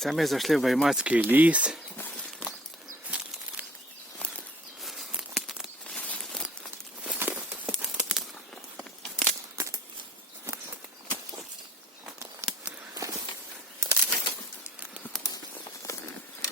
Це ми зайшли в Баймацький ліс.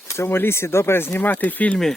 В цьому лісі добре знімати фільми.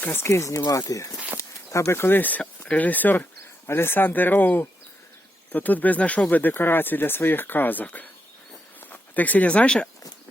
Казки знімати. Та би колись режисер Олександр Роу то тут би знайшов би декорації для своїх казок. А ти, Ксенія, знаєш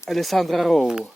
Олександра Роу?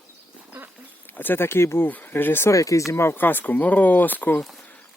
А це такий був режисер, який знімав казку Морозко,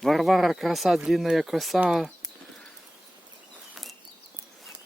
Варвара краса, длінна коса.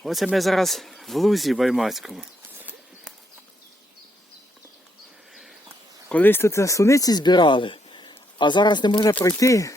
Оце ми зараз в лузі Баймацькому. Колись тут суниці збирали, а зараз не можна пройти.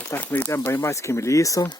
Отак ми йдемо Баймацьким лісом.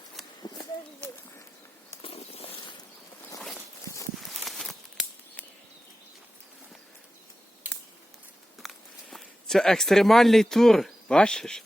Це екстремальний тур, бачиш?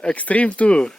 Екстрим тур.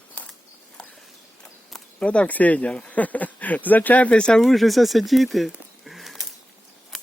Ну там Ксенія. Зачепися, ужаса сидіти.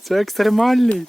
Це екстремальний.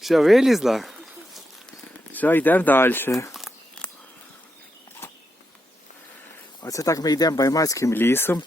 Все, вилізла? Все, йдемо далі. Оце так ми йдемо баймацьким лісом.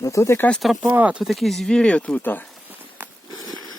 Ну тут якась тропа, тут якісь звірі тут.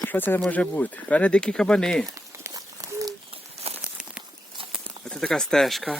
Що це може бути? Певне дикі кабани. Оце така стежка.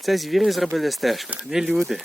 Це звірі зробили стежку, не люди.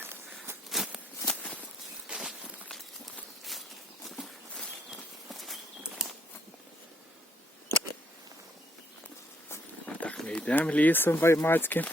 Так ми йдемо лісом баймацьким.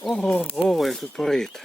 Ого, ого, як тут порито.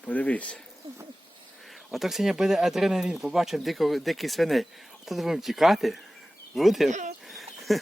Подивись. Ото Ксенія буде адреналін, побачимо дико, дикі свини. Ото будемо тікати. Будемо.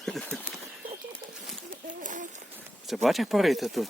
Це бачиш, порито тут.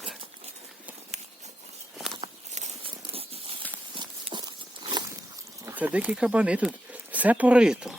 Оце дикі кабани тут. Все порито.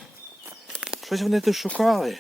Щось вони тут шукали.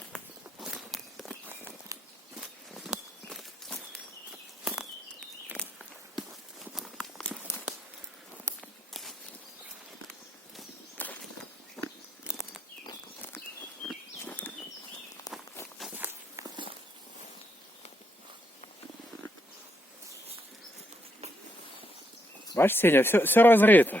Бачиш, Сеня, все, все розрито.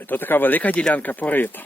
І то така велика ділянка порита.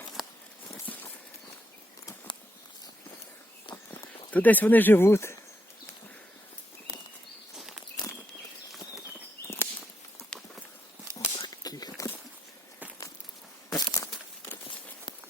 Тут десь вони живуть.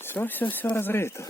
Все, все, все розрито.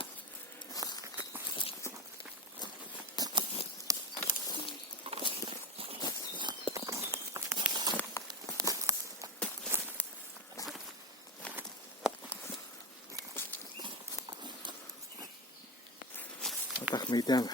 Отак ми йдемо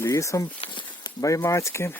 лісом баймацьким.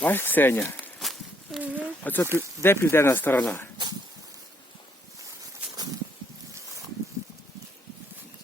Бачиш, Ксеня? Оце пів- де південна сторона?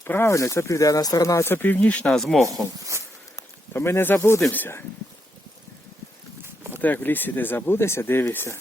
Правильно, це південна сторона, а це північна з мохом. То ми не забудемося. Ото як в лісі десь забудешся, дивишся.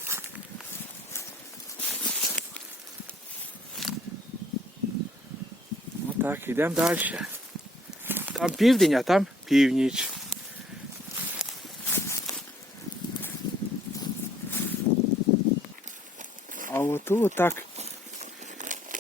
Отак, йдемо далі. Там південь, а там північ. А отут так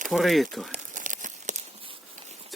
порито.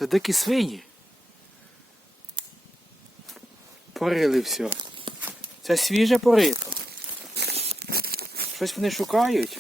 Це дикі свині. порили все. Це свіже порито. Щось вони шукають.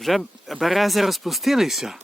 Вже берези розпустилися,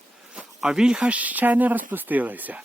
а вільха ще не розпустилася.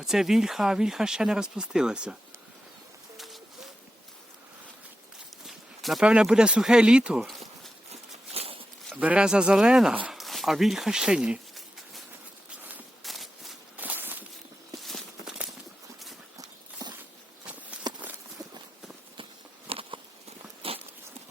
Оце вільха, а вільха ще не розпустилася. Напевне, буде сухе літо. Береза зелена, а вільха ще ні.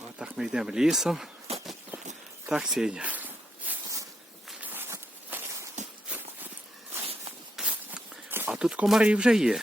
Отак ми йдемо лісом. Так, Сеня. Тут комарі вже є.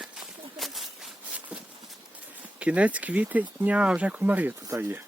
Кінець квітня, а вже комарі тут є.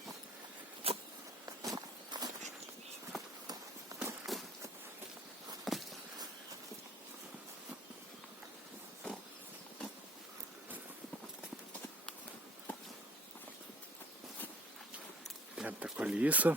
Йдемо тако лісом.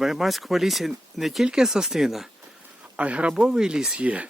В Баймайському лісі не тільки соснина, а й грабовий ліс є.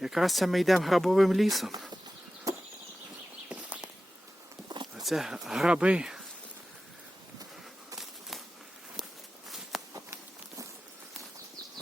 Якраз це ми йдемо грабовим лісом. А це граби.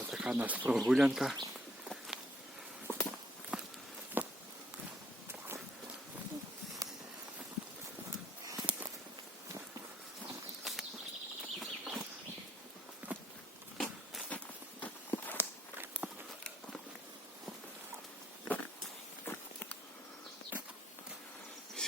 Отака у нас прогулянка.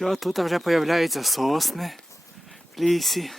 Все, тут вже появляються сосни в лісі.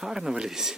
Гарно в лісі.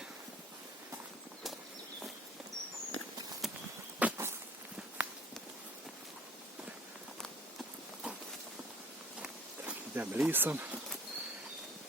Йдемо лісом,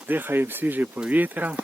дихаємо свіжим повітрям.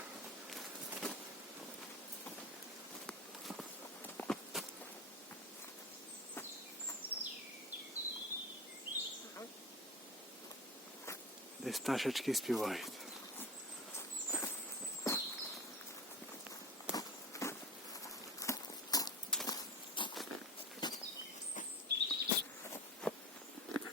Десь пташечки співають.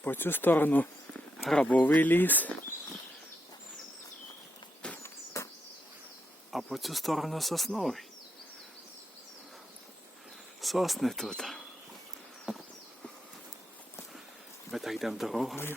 По цю сторону грабовий ліс, а по цю сторону сосновий. Сосни тут. Ми так йдемо дорогою.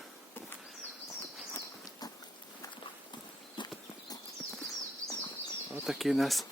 Отакий у нас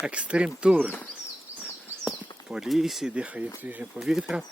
екстрим тур. По лісі, дихаємо свіжим повітрям.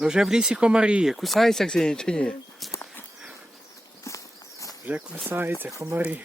Ну вже в лісі комарі є. Кусаються Ксенія чи ні? Вже кусаються комарі.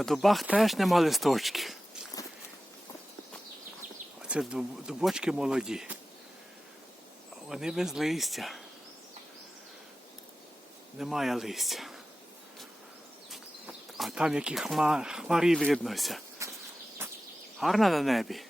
На дубах теж нема листочків. Оце дубочки молоді. Вони без листя. Немає листя. А там які хма... хмарі виднося. Гарно на небі.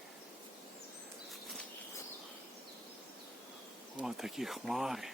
О, такі хмари.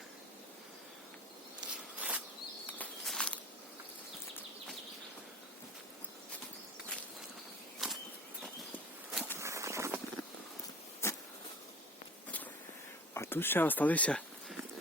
Тут ще залишилися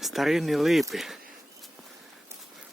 старинні липи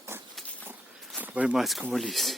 в Ваймацькому лісі.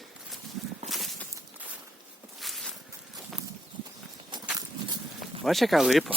Бачиш, яка липа?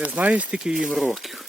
Не знаю, скільки їм років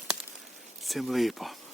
цим липам.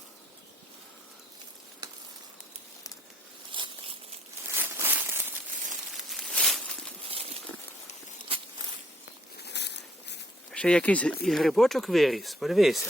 Ще якийсь і грибочок виріс, подивися.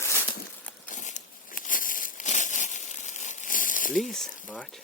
Ліс, бач.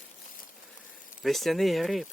Весняний гриб.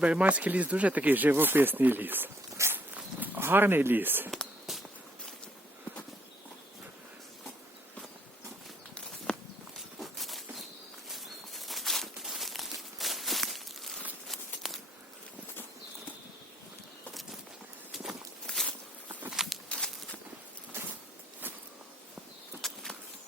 Баймацький ліс дуже такий живописний ліс. Гарний ліс.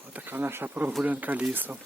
Отака наша прогулянка лісом.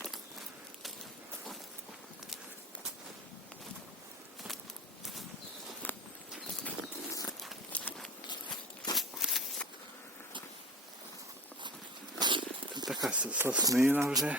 Тут така с- соснина вже.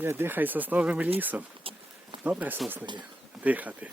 Я дихай сосновим лісом. Добре сосною дихати.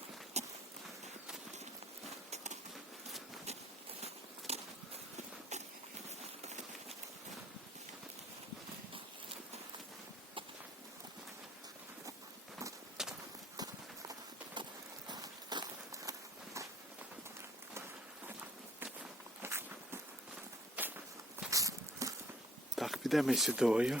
Підемо сюдою.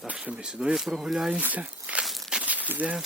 Так що ми сюдою прогуляємося. Підемо.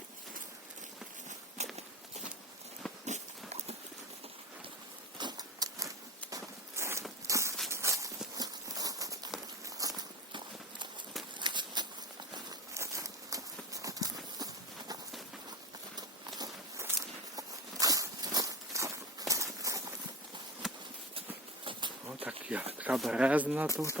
Отак я. Така березна тут.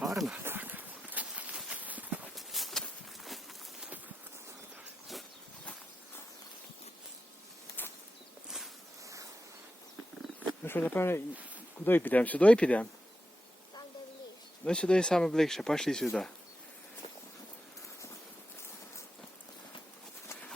Гарна так. Ну що, напевно, куди підемо? Сюди підемо? Там, де ліс. Ну сюди саме ближче, пошли сюди.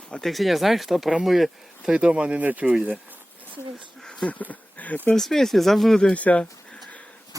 А ти, Ксеня, знаєш, хто промує, той дома не ночує. Ну, в смісі, заблудимося.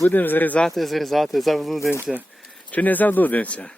Будемо зрізати, зрізати, заблудимося. Чи не заблудимося?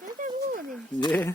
Там будемо. Ні.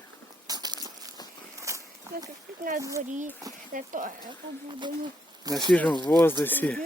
Ми тут на дворі, на то побудемо. На свіжому воздусі.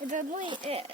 Е,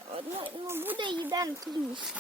ну буде їден плюс.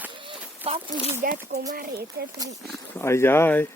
Папу їдять комари, це плюс. Ай-яй.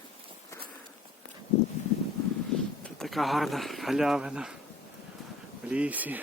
Тут така гарна галявина в лісі.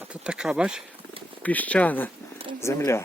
А тут така, бач, піщана земля.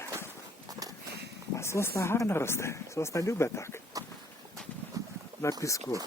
А сосна гарно росте. Сосна любить так. На піску.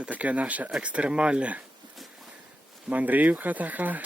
Це таке наша екстремальна мандрівка така.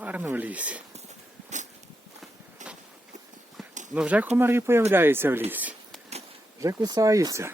Гарно в лісі. Ну вже комарі появляються в лісі. Вже кусаються.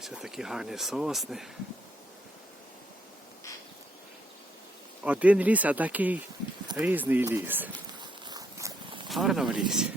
Ось такі гарні сосни. Один ліс, а такий різний ліс. Гарно в лісі.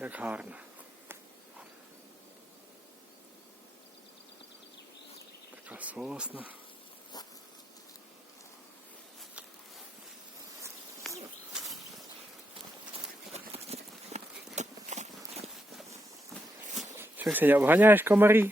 Як гарно. Така сосна. Ксеня, обганяєш комарі?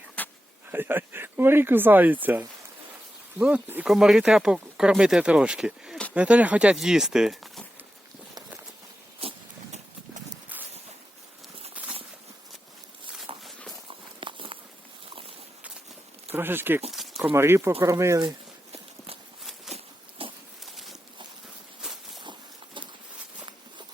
Комарі кусаються. Ну, і комарі треба покормити трошки. Вони теж хочуть їсти. Трошечки комарів покормили.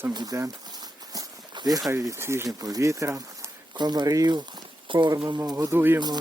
Лісом йдемо. Дихають свіжим повітрям, комарів кормимо, годуємо.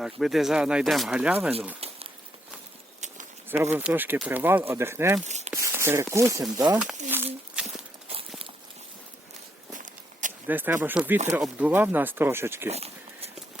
Так, ми де знайдемо галявину. Зробимо трошки привал, одихнемо, перекусимо, да? Десь треба, щоб вітер обдував нас трошечки.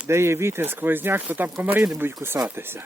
Де є вітер, сквозняк, то там комарі не будуть кусатися.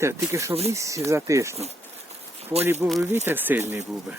Вітер, тільки що в лісі затишно. В полі був вітер сильний був би.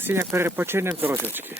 Сьогодні перепочинемо трошечки.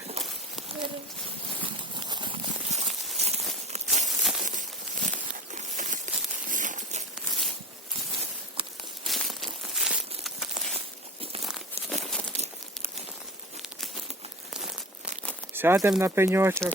Сядемо на пеньочок,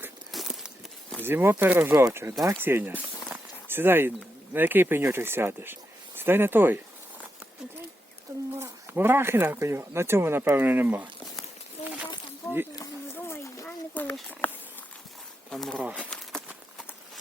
з'їмо пирожочок, так, Ксеня? Сідай, на який пеньочок сядеш? Сідай на той. Мурах. Мурахи на пеньок, на цьому, напевно, нема. Ну, я там Богу, Є- думаю, я не помішаю. Амро.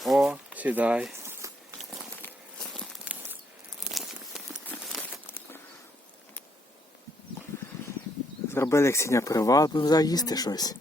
О, сідай. Зробили як сіня привал, будемо заїсти щось.